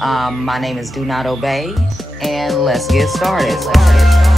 Um, my name is Do Not Obey, and let's get started. Let's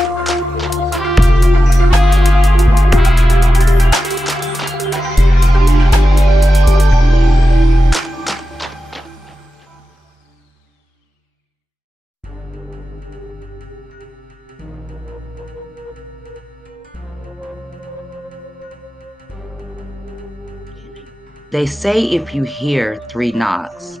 They say if you hear three knocks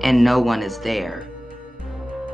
and no one is there,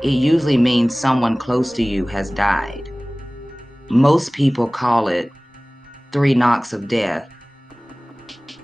it usually means someone close to you has died. Most people call it three knocks of death.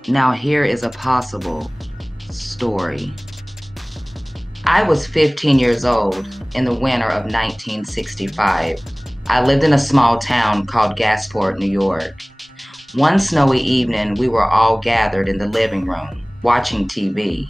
Now, here is a possible story. I was 15 years old in the winter of 1965. I lived in a small town called Gasport, New York. One snowy evening, we were all gathered in the living room watching TV.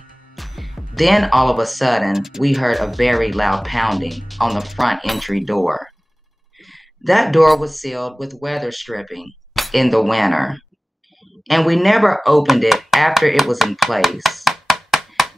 Then, all of a sudden, we heard a very loud pounding on the front entry door. That door was sealed with weather stripping in the winter, and we never opened it after it was in place.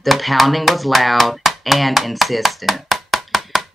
The pounding was loud and insistent.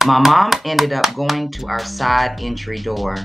My mom ended up going to our side entry door.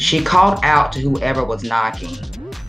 She called out to whoever was knocking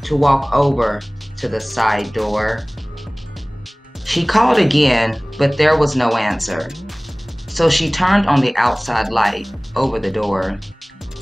to walk over to the side door. She called again, but there was no answer. So she turned on the outside light over the door.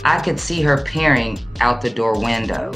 I could see her peering out the door window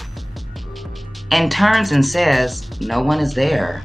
and turns and says, No one is there.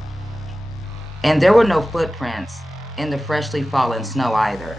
And there were no footprints in the freshly fallen snow either.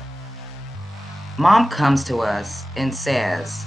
Mom comes to us and says,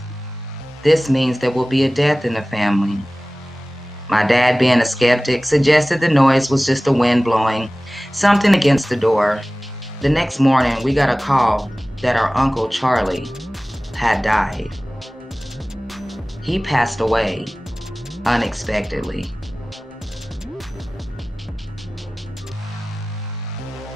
This means there will be a death in the family. My dad, being a skeptic, suggested the noise was just the wind blowing something against the door. The next morning, we got a call that our uncle Charlie had died. He passed away unexpectedly.